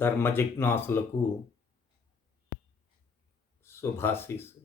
ధర్మ జిజ్ఞాసులకు శుభాశీస్సులు.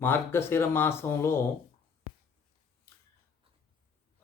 మార్గశిర మాసంలో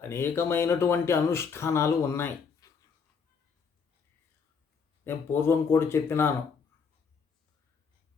అనేకమైనటువంటి అనుష్ఠానాలు ఉన్నాయి. నేను పూర్వం కూడా చెప్పినాను.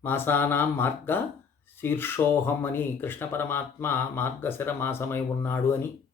మాసానాం మార్గ శీర్షోహం అని కృష్ణ పరమాత్మ మార్గశిర మాసమై ఉన్నాడు అని.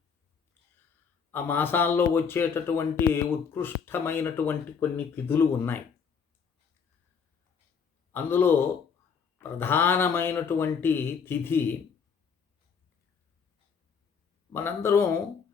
ఆ మాసాల్లో వచ్చేటటువంటి ఉత్కృష్టమైనటువంటి కొన్ని తిథులు ఉన్నాయి. అందులో ప్రధానమైనటువంటి తిథి మనందరం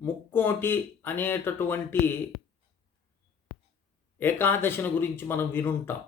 ముక్కోటి అనేటటువంటి ఏకాదశిని గురించి మనం వినుంటాం.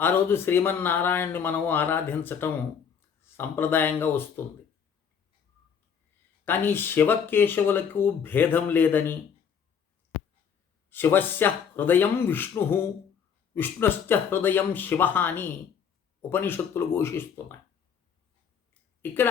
ఆ రోజు శ్రీమన్నారాయణ్ణి మనం ఆరాధించటం సంప్రదాయంగా వస్తుంది. కానీ శివకేశవులకు భేదం లేదని. శివస్య హృదయం విష్ణు విష్ణుశ్చ హృదయం శివ అని ఉపనిషత్తులు ఘోషిస్తున్నాయి. ఇక్కడ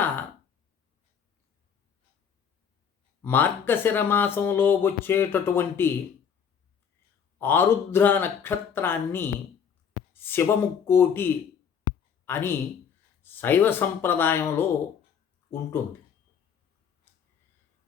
మార్గశిర మాసంలో వచ్చేటటువంటి ఆరుద్ర నక్షత్రాన్ని శివముక్కోటి అని శైవ సంప్రదాయంలో ఉంటుంది.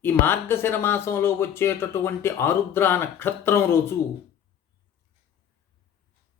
ఈ మార్గశిర మాసంలో వచ్చేటటువంటి ఆరుద్ర నక్షత్రం రోజు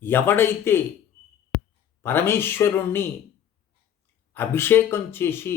ఎవడైతే పరమేశ్వరుణ్ణి అభిషేకం చేసి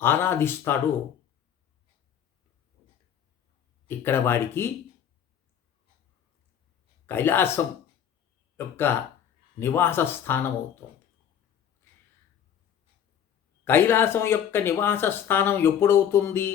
ఆరాధిస్తాడో ఇక్కడ వాడికి కైలాసం యొక్క నివాస స్థానం అవుతుంది. కైలాసం యొక్క నివాస స్థానం ఎప్పుడవుతుంది?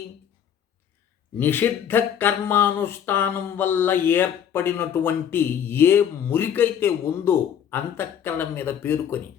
నిషిద్ధ కర్మానుష్ఠానం వల్ల ఏర్పడినటువంటి ఏ మురికైతే ఉందో అంతఃకరణం మీద పేరుకొని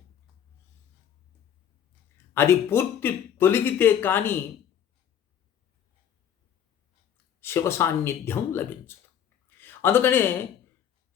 అది పూర్తి తొలగితే కానీ శివ సాన్నిధ్యం లభించదు. అందుకనే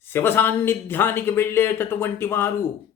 శివ సాన్నిధ్యానికి వెళ్ళేటటువంటి వారు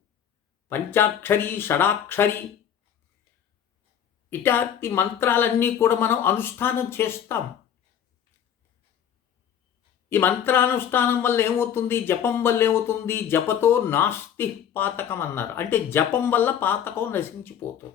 పంచాక్షరి షడాక్షరి ఇటాటి మంత్రాలన్నీ కూడా మనం అనుష్ఠానం చేస్తాం. ఈ మంత్రానుష్ఠానం వల్ల ఏమవుతుంది? జపం వల్ల ఏమవుతుంది? జపతో నాస్తి పాతకం అన్నారు. అంటే జపం వల్ల పాతకం నశించిపోతుంది.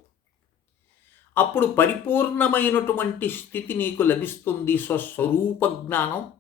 అప్పుడు పరిపూర్ణమైనటువంటి స్థితి నీకు లభిస్తుంది. స్వస్వరూప జ్ఞానం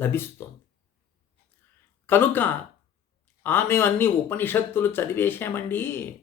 లభిస్తుంది. కనుక ఆమె అన్ని ఉపనిషత్తులు చదివేశామండి.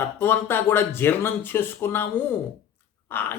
తత్వంతా కూడా జీర్ణం చేసుకున్నాము.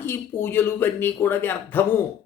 ఈ పూజలు ఇవన్నీ కూడా వ్యర్థము.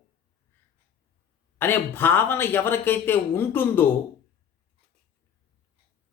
అనే భావన ఎవరికైతే ఉంటుందో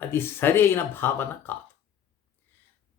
అది సరైన భావన కాదు.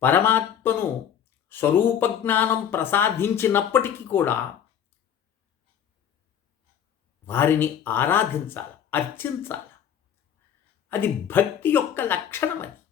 పరమాత్మను స్వరూపజ్ఞానం ప్రసాదించినప్పటికీ కూడా వారిని ఆరాధించాలి అర్చించాలి. అది భక్తి యొక్క లక్షణం అది.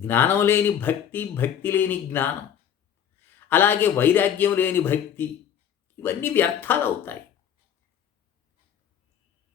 జ్ఞానం లేని భక్తి భక్తి లేని జ్ఞానం. అలాగే వైరాగ్యం లేని భక్తి ఇవన్నీ వ్యర్థాలు అవుతాయి.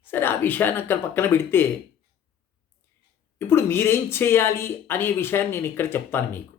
సరే ఆ విషయాన్ని అక్కడ పక్కన పెడితే ఇప్పుడు మీరేం చేయాలి అనే విషయాన్ని నేను ఇక్కడ చెప్తాను మీకు.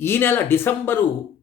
ఈ నెల డిసెంబరు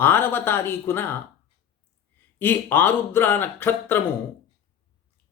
ఆరవ తారీఖున ఈ ఆరుద్ర నక్షత్రము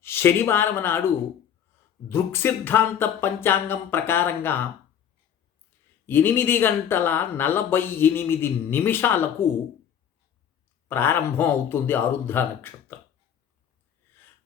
శనివారం నాడు దృక్సిద్ధాంత పంచాంగం ప్రకారంగా ఎనిమిది గంటల నలభై ఎనిమిది నిమిషాలకు ప్రారంభం అవుతుంది ఆరుద్ర నక్షత్రం.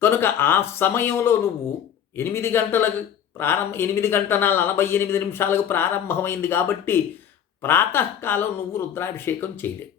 కనుక ఆ సమయంలో నువ్వు ఎనిమిది గంటలకు ప్రారంభ ఎనిమిది గంటల నలభై ఎనిమిది నిమిషాలకు ప్రారంభమైంది కాబట్టి ప్రాతకాలం నువ్వు రుద్రాభిషేకం చేయలేవు.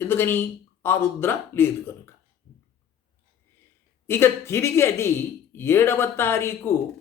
ఎందుకని? ఆ రుద్ర లేదు కనుక. ఇక తిరిగి అది ఏడవ తారీఖు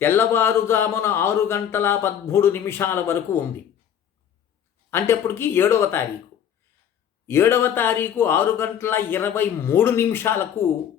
తెల్లవారుజామున ఆరు గంటల పదమూడు నిమిషాల వరకు ఉంది. అంటే అప్పటికి ఏడవ తారీఖు. ఏడవ తారీఖు ఆరు గంటల ఇరవై మూడు నిమిషాలకు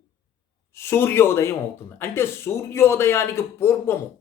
సూర్యోదయం అవుతుంది. అంటే సూర్యోదయానికి పూర్వము.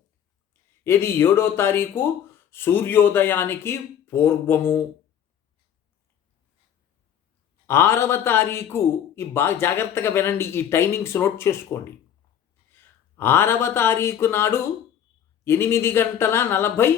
ఏది ఏడో తారీఖు? సూర్యోదయానికి పూర్వము. ఆరవ తారీఖు ఈ బాగా జాగ్రత్తగా వినండి ఈ టైమింగ్స్ నోట్ చేసుకోండి. ఆరవ తారీఖు నాడు ఎనిమిది గంటల నలభై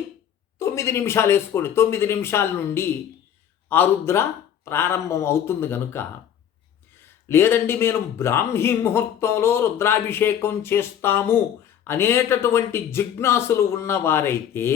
తొమ్మిది నిమిషాలు వేసుకోండి. తొమ్మిది నిమిషాల నుండి ఆ రుద్ర ప్రారంభం అవుతుంది కనుక లేదండి మేము బ్రాహ్మీ ముహూర్తంలో రుద్రాభిషేకం చేస్తాము అనేటటువంటి జిజ్ఞాసులు ఉన్నవారైతే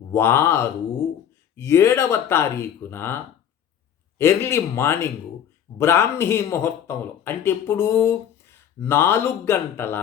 వారు ఏడవ తారీఖున ఎర్లీ మార్నింగ్ బ్రాహ్మీ ముహూర్తంలో అంటే ఇప్పుడు నాలుగు గంటల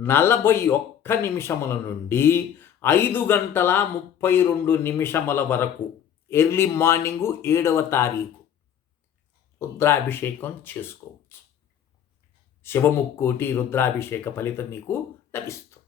నలభై ఒక్క నిమిషముల నుండి ఐదు గంటల ముప్పై రెండు నిమిషముల వరకు ఎర్లీ మార్నింగు ఏడవ తారీఖు. రుద్రాభిషేకం చేసుకోవచ్చు. శివముక్కోటి రుద్రాభిషేక ఫలితం నీకు లభిస్తుంది.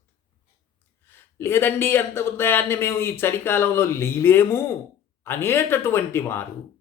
లేదండి అంత ఉదయాన్నే మేము ఈ చలికాలంలో లేలేము అనేటటువంటి వారు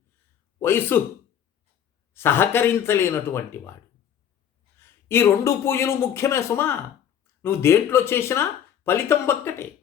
వయసు సహకరించలేనటువంటి వాడు. ఈ రెండు పూజలు ముఖ్యమే సుమా. నువ్వు దేంట్లో చేసినా ఫలితం ఒక్కటే.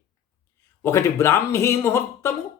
ఒకటి బ్రాహ్మీ ముహూర్తము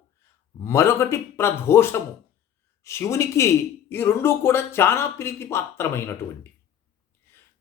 మరొకటి ప్రదోషము శివునికి ఈ రెండూ కూడా చాలా ప్రీతిపాత్రమైనటువంటి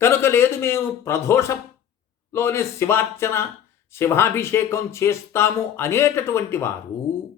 కనుక లేదు మేము ప్రదోషంలోనే శివార్చన శివాభిషేకం చేస్తాము అనేటటువంటి వారు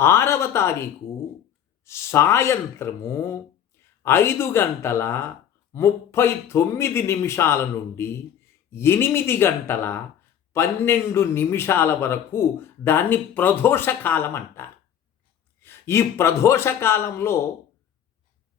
ఆరవ తారీఖు సాయంత్రము ఐదు గంటల ముప్పై తొమ్మిది నిమిషాల నుండి ఎనిమిది గంటల పన్నెండు నిమిషాల వరకు దాన్ని ప్రదోషకాలం అంటారు. ఈ ప్రదోషకాలంలో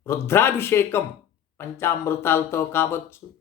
రుద్రాభిషేకం పంచామృతాలతో కావచ్చు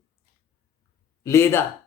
లేదా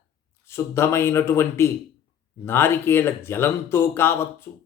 శుద్ధమైనటువంటి నారికేళ జలంతో కావచ్చు.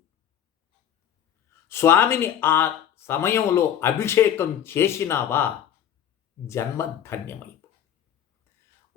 స్వామిని ఆ సమయంలో అభిషేకం చేసినావా? జన్మ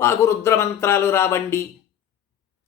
మాకు రుద్రమంత్రాలు రావండి.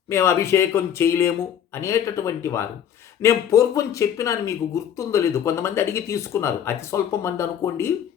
మేము అభిషేకం చేయలేము అనేటటువంటి వారు. నేను పూర్వం చెప్పినాను మీకు గుర్తుందో లేదు కొంతమంది అడిగి తీసుకున్నారు. అతి స్వల్పం మంది అనుకోండి.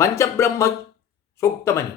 పంచబ్రహ్మ సూక్తమని.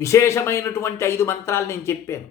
విశేషమైనటువంటి ఐదు మంత్రాలు నేను చెప్పాను.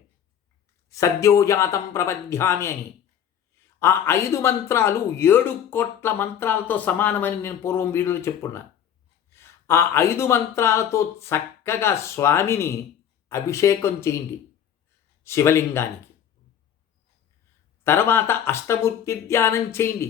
సద్యోజాతం ప్రపద్యామి అని. ఆ ఐదు మంత్రాలు ఏడు కోట్ల మంత్రాలతో సమానమని నేను పూర్వం వీడియోలో చెప్పున్నాను ఆ ఐదు మంత్రాలతో చక్కగా స్వామిని అభిషేకం చేయండి శివలింగానికి. తర్వాత అష్టమూర్తి ధ్యానం చేయండి.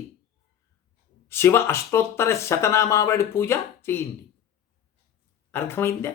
శివ అష్టోత్తర శతనామావళి పూజ చేయండి. అర్థమైందా?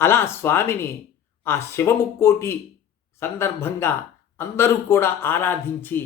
అలా స్వామిని ఆ శివముక్కోటి సందర్భంగా అందరూ కూడా ఆరాధించి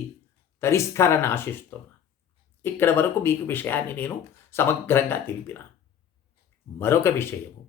తరిస్తారని ఆశిస్తున్నాను ఇక్కడ వరకు మీకు విషయాన్ని నేను సమగ్రంగా తెలిపినాను మరొక విషయము.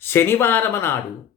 శనివారం నాడు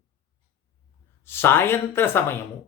సాయంత్ర సమయము.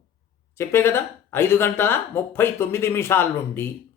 చెప్పే కదా ఐదు గంటల ముప్పై తొమ్మిది నిమిషాల నుండి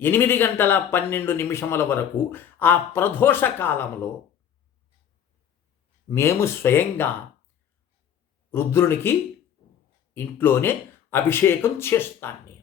ఎనిమిది గంటల పన్నెండు నిమిషముల వరకు ఆ ప్రదోష కాలంలో మేము స్వయంగా రుద్రునికి ఇంట్లోనే అభిషేకం చేస్తాను నేను.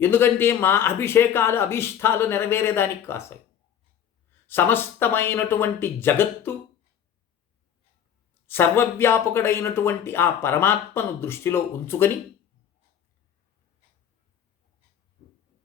ఎందుకంటే మా అభిషేకాలు అభిష్టాలు నెరవేరేదానికి కాసాయి. సమస్తమైనటువంటి జగత్తు సర్వవ్యాపకుడైనటువంటి ఆ పరమాత్మను దృష్టిలో ఉంచుకొని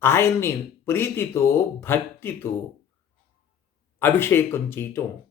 ఆయన్ని ప్రీతితో భక్తితో అభిషేకం చేయటం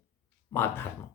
మా ధర్మం.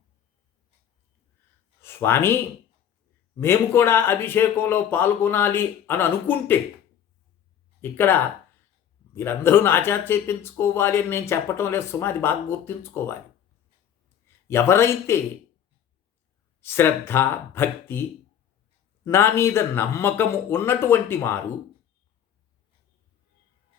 స్వామి మేము కూడా అభిషేకంలో పాల్గొనాలి అని అనుకుంటే ఇక్కడ మీరందరూ నాచార్ చేపించుకోవాలి అని నేను చెప్పటం లేదు సుమా అది బాగా గుర్తుంచుకోవాలి. ఎవరైతే శ్రద్ధ భక్తి నా మీద నమ్మకము ఉన్నటువంటి వారు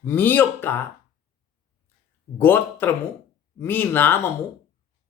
మీ యొక్క గోత్రము మీ నామము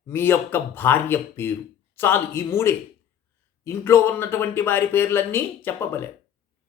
మీ యొక్క భార్య పేరు చాలు ఈ మూడే. ఇంట్లో ఉన్నటువంటి వారి పేర్లన్నీ చెప్పబలే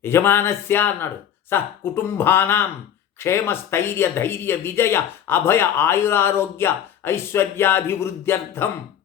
యజమానస్య అన్నాడు. సహ కుటుంబానాం క్షేమ స్థైర్య ధైర్య విజయ అభయ ఆయురారోగ్య ఐశ్వర్యాభివృద్ధ్యర్థం.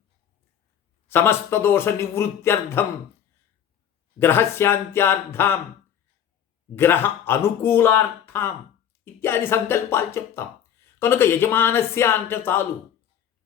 సమస్త దోష నివృత్త్యర్థం. గ్రహశాంత్యార్థం. గ్రహ అనుకూలార్థం. ఇత్యాది సంకల్పాలు చెప్తాం. కనుక యజమానస్య అంటే చాలు.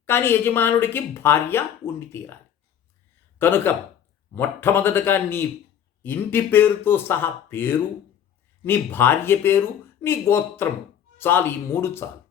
కానీ యజమానుడికి భార్య ఉండి తీరాలి. కనుక మొట్టమొదటగా నీ ఇంటి పేరుతో సహా పేరు నీ భార్య పేరు నీ గోత్రము చాలు ఈ మూడు చాలు.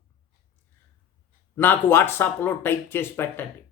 నాకు వాట్సాప్లో టైప్ చేసి పెట్టండి.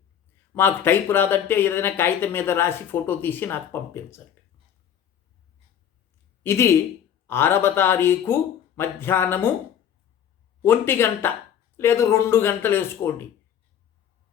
మాకు టైప్ రాదంటే ఏదైనా కాగితం మీద రాసి ఫోటో తీసి నాకు పంపించండి. ఇది ఆరవ తారీఖు మధ్యాహ్నము ఒంటి గంట లేదు రెండు గంటలు వేసుకోండి.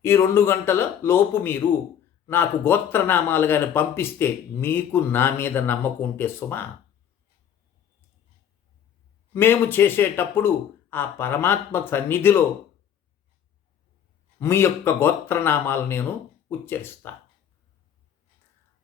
ఈ రెండు గంటల లోపు మీరు నాకు గోత్రనామాలు కానీ పంపిస్తే మీకు నా మీద నమ్మకం ఉంటే సుమా. మేము చేసేటప్పుడు ఆ పరమాత్మ సన్నిధిలో మీ యొక్క గోత్రనామాలు నేను ఉచ్చరిస్తాను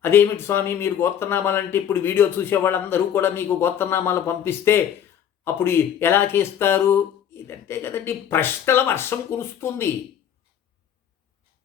అదేమిటి స్వామి మీరు గోత్రనామాలు అంటే ఇప్పుడు వీడియో చూసే వాళ్ళందరూ కూడా మీకు గోత్రనామాలు పంపిస్తే అప్పుడు ఎలా చేస్తారు? ఇదంటే కదండి ప్రశ్నల వర్షం కురుస్తుంది.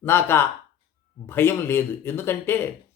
నాకు ఆ భయం లేదు. ఎందుకంటే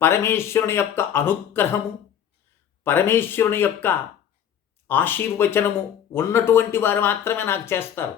పరమేశ్వరుని యొక్క అనుగ్రహము పరమేశ్వరుని యొక్క ఆశీర్వచనము ఉన్నటువంటి వారు మాత్రమే నాకు చేస్తారు.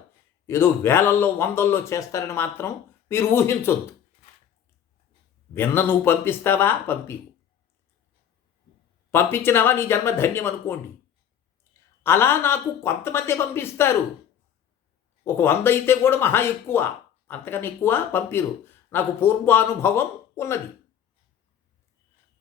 ఏదో వేలల్లో వందల్లో చేస్తారని మాత్రం మీరు ఊహించొద్దు. విన్న నువ్వు పంపిస్తావా? పంపి పంపించినావా? నీ జన్మ ధన్యం అనుకోండి. అలా నాకు కొంతమంది పంపిస్తారు. ఒక వంద అయితే కూడా మహా ఎక్కువ. అంతకన్నా ఎక్కువ పంపిరు. నాకు పూర్వానుభవం ఉన్నది.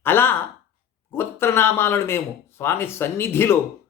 అలా గోత్రనామాలను మేము స్వామి సన్నిధిలో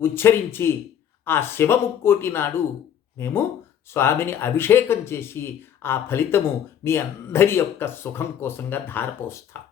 ఉచ్చరించి ఆ శివముక్కోటి నాడు మేము స్వామిని అభిషేకం చేసి ఆ ఫలితము మీ అందరి యొక్క సుఖం కోసంగా ధారపోస్తాం.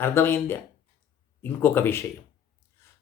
అర్థమైందా? ఇంకొక విషయం.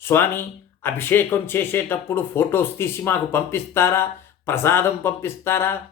స్వామి అభిషేకం చేసేటప్పుడు ఫొటోస్ తీసి మాకు పంపిస్తారా? ప్రసాదం పంపిస్తారా?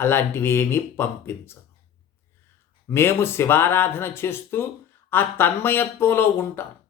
అలాంటివి ఏమీ పంపించను. మేము శివారాధన చేస్తూ ఆ తన్మయత్వంలో ఉంటాం.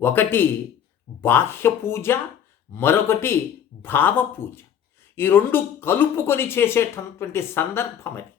ఒకటి బాహ్య పూజ మరొకటి భావ పూజ ఈ రెండు కలుపుకొని చేసేటటువంటి సందర్భం అది.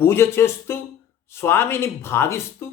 పూజ చేస్తూ స్వామిని భావిస్తూ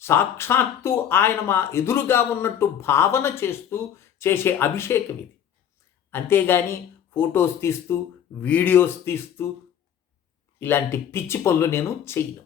సాక్షాత్తు ఆయన మా ఎదురుగా ఉన్నట్టు భావన చేస్తూ చేసే అభిషేకం ఇది. అంతేగాని ఫొటోస్ తీస్తూ వీడియోస్ తీస్తూ ఇలాంటి పిచ్చి పనులు నేను చేయను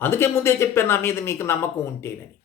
అందుకే ముందే చెప్పాను నా మీద మీకు నమ్మకం ఉంటేనని.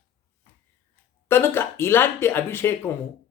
కనుక ఇలాంటి అభిషేకము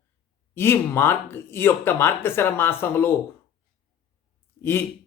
ఈ మార్గ ఈ యొక్క మార్గశర మాసంలో ఈ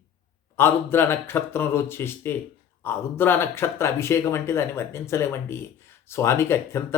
ఆరుద్ర నక్షత్రం రోజు చేస్తే ఆరుద్ర నక్షత్ర అభిషేకం అంటే దాన్ని వర్ణించలేమండి. స్వామికి అత్యంత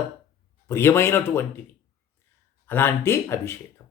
ప్రియమైనటువంటిది. అలాంటి అభిషేకం.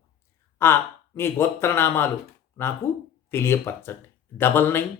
ఆ మీ గోత్రనామాలు నాకు తెలియపరచండి. Double nine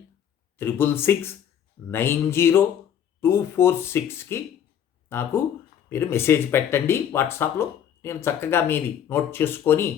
triple six nine zero two four సిక్స్కి నాకు మీరు మెసేజ్ పెట్టండి వాట్సాప్లో. నేను చక్కగా మీది నోట్ చేసుకొని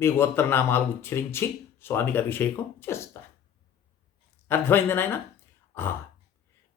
మీ గోత్రనామాలు ఉచ్చరించి స్వామికి అభిషేకం చేస్తాను అర్థమైంది నాయన?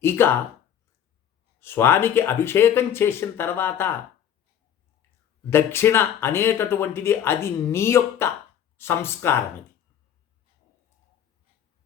ఇక స్వామికి అభిషేకం చేసిన తర్వాత దక్షిణ అనేటటువంటిది అది నీ యొక్క సంస్కారం ఇది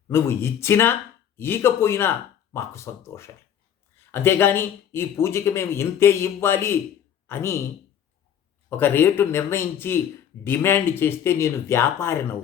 నువ్వు ఇచ్చినా ఈకపోయినా మాకు సంతోషమే. అంతేగాని ఈ పూజకి మేము ఇంతే ఇవ్వాలి అని ఒక రేటు నిర్ణయించి డిమాండ్ చేస్తే నేను వ్యాపారిని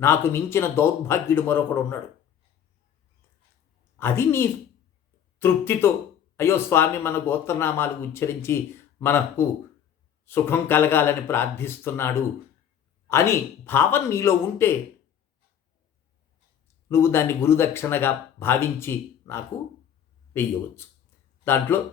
నాకు మించిన దౌర్భాగ్యుడు మరొకడు ఉన్నాడు. అది నీ తృప్తితో అయ్యో స్వామి మన గోత్రనామాలు ఉచ్చరించి మనకు సుఖం కలగాలని ప్రార్థిస్తున్నాడు అని భావం నీలో ఉంటే నువ్వు దాన్ని గురుదక్షిణగా భావించి నాకు వేయవచ్చు దాంట్లో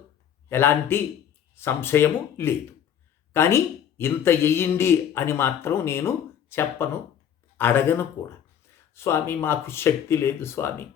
ఎలాంటి సంశయము లేదు. కానీ ఇంత వేయండి అని మాత్రం నేను చెప్పను అడగను కూడా. స్వామి మాకు శక్తి లేదు స్వామి.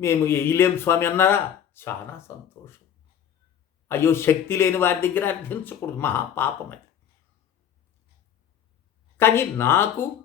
మేము వేయలేం స్వామి అన్నారా? చాలా సంతోషం. అయ్యో శక్తి లేని వారి దగ్గర అర్థించకూడదు మహాపాపం అది. కానీ నాకు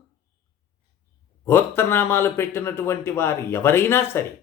గోత్రనామాలు పెట్టినటువంటి వారు ఎవరైనా సరే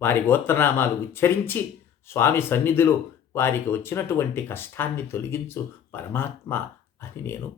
వారి గోత్రనామాలు ఉచ్చరించి స్వామి సన్నిధిలో వారికి వచ్చినటువంటి కష్టాన్ని తొలగించు పరమాత్మ అని నేను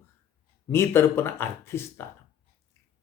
మీ తరపున అర్థిస్తాను.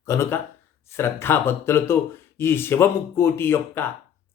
కనుక శ్రద్ధాభక్తులతో ఈ శివముక్కోటి యొక్క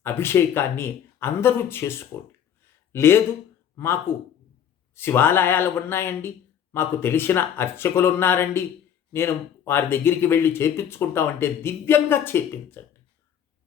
అభిషేకాన్ని అందరూ చేసుకోండి. లేదు మాకు శివాలయాలు ఉన్నాయండి మాకు తెలిసిన అర్చకులు ఉన్నారండి నేను వారి దగ్గరికి వెళ్ళి చేపించుకుంటామంటే దివ్యంగా చేపించండి.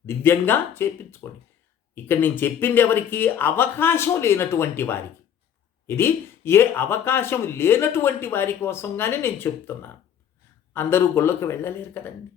దివ్యంగా చేపించుకోండి ఇక్కడ నేను చెప్పింది ఎవరికి? అవకాశం లేనటువంటి వారికి. ఇది ఏ అవకాశం లేనటువంటి వారి కోసంగానే నేను చెప్తున్నాను. అందరూ గుళ్ళకి వెళ్ళలేరు కదండి.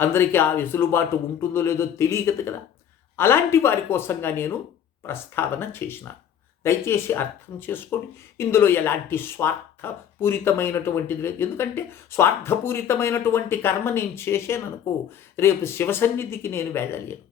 అందరికీ ఆ వెసులుబాటు ఉంటుందో లేదో తెలియదు కదా. అలాంటి వారి కోసంగా నేను ప్రస్తావన చేసిన. దయచేసి అర్థం చేసుకోండి. ఇందులో ఎలాంటి స్వార్థపూరితమైనటువంటిది లేదు. ఎందుకంటే స్వార్థపూరితమైనటువంటి కర్మ నేను చేశాననుకో రేపు శివసన్నిధికి నేను వెళ్ళలేను.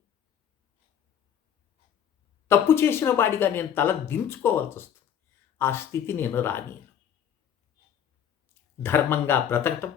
తప్పు చేసిన వాడిగా నేను తల దించుకోవాల్సి వస్తుంది. ఆ స్థితి నేను రానియను. ధర్మంగా బ్రతకటం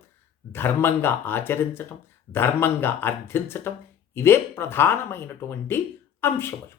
ధర్మంగా ఆచరించటం ధర్మంగా అర్థించటం ఇవే ప్రధానమైనటువంటి అంశములు.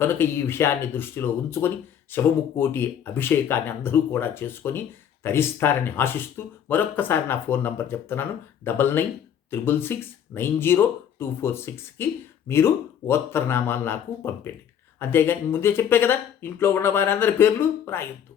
కనుక ఈ విషయాన్ని దృష్టిలో ఉంచుకొని శివముక్కోటి అభిషేకాన్ని అందరూ కూడా చేసుకొని తరిస్తారని ఆశిస్తూ మరొక్కసారి నా ఫోన్ నంబర్ చెప్తున్నాను. Double nine triple six nine zero two four సిక్స్కి మీరు ఉత్తరనామాలు నాకు పంపండి. అంతేగాని ముందే చెప్పే కదా ఇంట్లో ఉన్న వారందరి పేర్లు రాయొద్దు.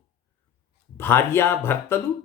భార్యాభర్తలు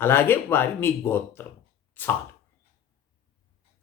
అలాగే వారి మీ గోత్రం. చాలు.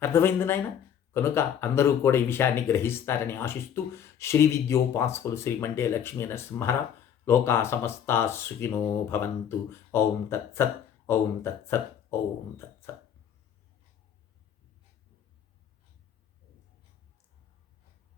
అర్థమైంది నాయన? కనుక అందరూ కూడా ఈ విషయాన్ని గ్రహిస్తారని ఆశిస్తూ శ్రీ విద్యోపాసకులు శ్రీ మండే లక్ష్మీ నరసింహారావు లోకా సమస్తా సుఖినో భవంతు. ఓం తత్సత్ ఓం తత్సత్ ఓం తత్సత్.